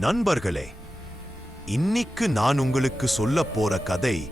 நண்பர்களே இன்னிக்கு நான் உங்களுக்கு சொல்லப் போற கதை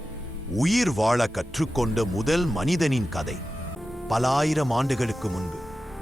உயிர் வாழ கற்றுக்கொண்ட முதல் மனிதனின் கதை. பல ஆயிரம் ஆண்டுகளுக்கு முன்பு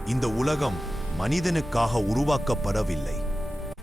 இந்த உலகம் மனிதனுக்காக உருவாக்கப்படவில்லை.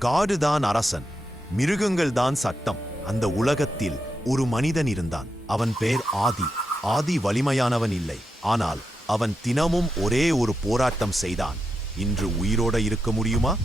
காடுதான் அரசன் மிருகங்கள் தான் சட்டம். அந்த உலகத்தில் ஒரு மனிதன் இருந்தான். அவன் பேர் ஆதி. ஆதி வலிமையானவன் இல்லை. ஆனால் அவன் தினமும் ஒரே ஒரு போராட்டம் செய்தான். இன்று உயிரோட இருக்க முடியுமா?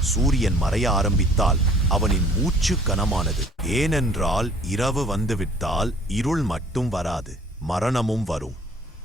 சூரியன் மறைய ஆரம்பித்தால் அவனின் மூச்சு கனமானது. ஏனென்றால் இரவு வந்துவிட்டால் இருள் மட்டும் வராது மரணமும் வரும்.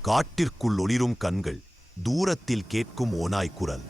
காட்டிற்குள் ஒளிரும் கண்கள் தூரத்தில் கேட்கும் ஓநாய் குரல்.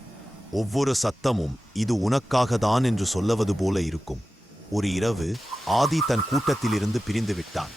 ஒவ்வொரு சத்தமும் இது உனக்காக தான் என்று சொல்லுவது போல இருக்கும். ஒரு இரவு ஆதி தன் கூட்டத்திலிருந்து பிரிந்து விட்டான்.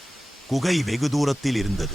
குகை வெகு தூரத்தில் இருந்தது.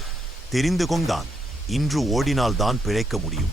தெரிந்து கொண்டான் இன்று ஓடினால்தான் பிழைக்க முடியும்.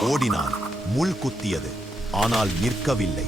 ஓடினான் முள் குத்தியது. ஆனால் நிற்கவில்லை.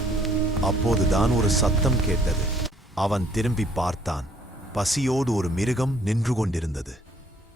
அப்போதுதான் ஒரு சத்தம் கேட்டது. அவன் திரும்பி பார்த்தான். பசியோடு ஒரு மிருகம் நின்று கொண்டிருந்தது.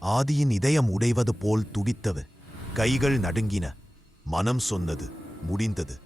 ஆதியின் இதயம் உடைவது போல் துடித்தது. கைகள் நடுங்கின. மனம் சொன்னது. முடிந்தது.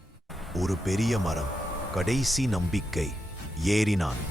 ஒரு பெரிய மரம். கடைசி நம்பிக்கை. ஏறினான்.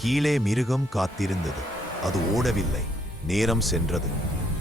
கீழே மிருகம் காத்திருந்தது. அது ஓடவில்லை. நேரம் சென்றது.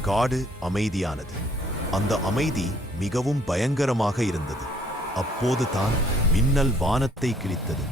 காடு அமைதியானது. அந்த அமைதி மிகவும் பயங்கரமாக இருந்தது. அப்போது தான் மின்னல் வானத்தை கிழித்தது.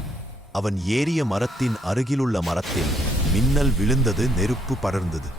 அவன் ஏறிய மரத்தின் அருகிலுள்ள மரத்தில் மின்னல் விழுந்தது நெருப்பு படர்ந்தது.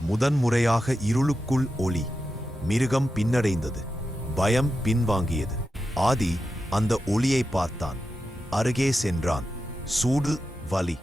முதன்முறையாக இருளுக்குள் ஒளி மிருகம் பின்னடைந்தது பயம் பின்வாங்கியது. ஆதி அந்த ஒளியை பார்த்தான். அருகே சென்றான் சூடு வலி.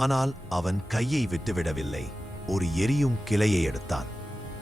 ஆனால் அவன் கையை விட்டுவிடவில்லை ஒரு எரியும் கிளையை எடுத்தான்.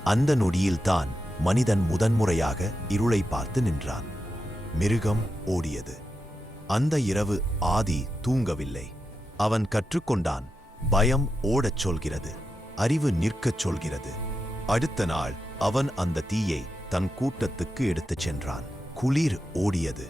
அந்த நொடியில்தான் மனிதன் முதன்முறையாக இருளை பார்த்து நின்றான். மிருகம் ஓடியது. அந்த இரவு ஆதி தூங்கவில்லை. அவன் கற்றுக்கொண்டான் பயம் ஓடச் சொல்கிறது அறிவு நிற்கச் சொல்கிறது. அடுத்த நாள் அவன் அந்த தீயை தன் கூட்டத்துக்கு எடுத்துச் சென்றான். குளிர் ஓடியது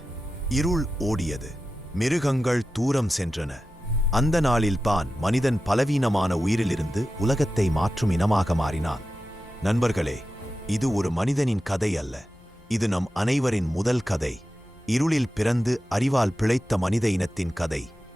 இருள் ஓடியது மிருகங்கள் தூரம் சென்றன. அந்த நாளில் பான் மனிதன் பலவீனமான உயிரிலிருந்து உலகத்தை மாற்றும் இனமாக மாறினான். நண்பர்களே இது ஒரு மனிதனின் கதை அல்ல. இது நம் அனைவரின் முதல் கதை. இருளில் பிறந்து அறிவால் பிழைத்த மனித இனத்தின் கதை.